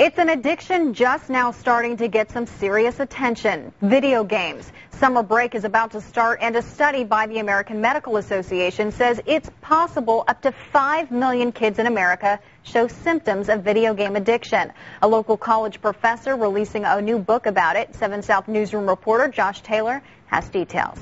It's an addiction just now starting to get some serious attention. Video games. Summer break is about to start and a study by the American Medical Association says it's possible up to 5 million kids in America show symptoms of video game addiction. A local college professor releasing a new book about it. 7 South Newsroom reporter Josh Taylor has details.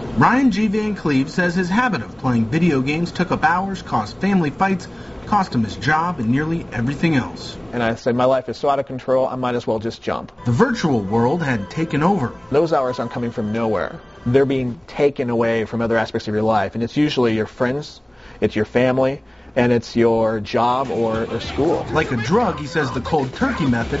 Ryan G. Van Cleave says his habit of playing video games took up hours, caused family fights, cost him his job and nearly everything else. And I said, my life is so out of control, I might as well just jump. The virtual world had taken over. Those hours aren't coming from nowhere. They're being taken away from other aspects of your life. And it's usually your friends, it's your family, and it's your job or, or school. Like a drug, he says the cold turkey method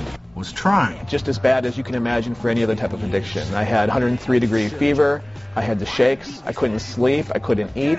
was trying. Just as bad as you can imagine for any other type of addiction. I had 103 degree fever. I had the shakes. I couldn't sleep. I couldn't eat.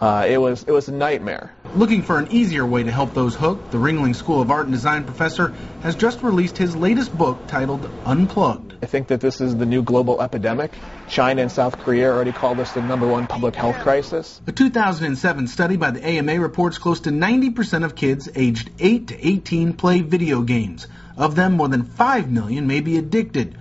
Uh, it was it was a nightmare. Looking for an easier way to help those hooked, the Ringling School of Art and Design professor has just released his latest book titled Unplugged. I think that this is the new global epidemic. China and South Korea already called this the number one public health crisis. A 2007 study by the AMA reports close to 90% of kids aged 8 to 18 play video games. Of them, more than 5 million may be addicted.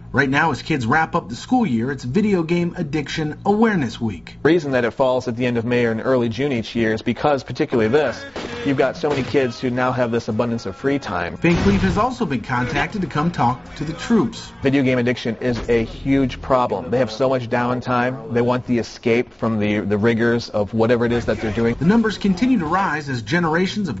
Right now, as kids wrap up the school year, it's Video Game Addiction Awareness Week. The reason that it falls at the end of May or in early June each year is because, particularly this, you've got so many kids who now have this abundance of free time. Cleave has also been contacted to come talk to the troops. Video game addiction is a huge problem. They have so much downtime. They want the escape from the, the rigors of whatever it is that they're doing. The numbers continue to rise as generations of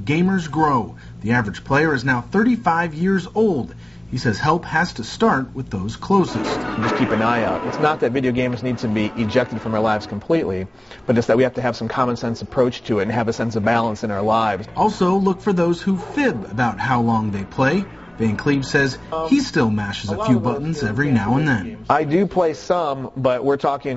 gamers grow. The average player is now 35 years old. He says help has to start with those closest. Just keep an eye out. It's not that video games need to be ejected from our lives completely, but it's that we have to have some common sense approach to it and have a sense of balance in our lives. Also, look for those who fib about how long they play. Van Cleave says um, he still mashes a few buttons every now and then. I do play some, but we're talking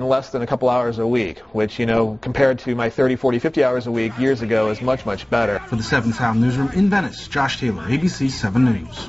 less than a couple hours a week, which, you know, compared to my 30, 40, 50 hours a week years ago is much, much better. For the 7 South Newsroom in Venice, Josh Taylor, ABC 7 News.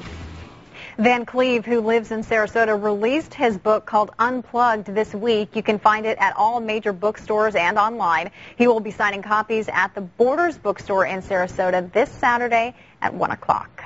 Van Cleave, who lives in Sarasota, released his book called Unplugged this week. You can find it at all major bookstores and online. He will be signing copies at the Borders bookstore in Sarasota this Saturday at 1 o'clock.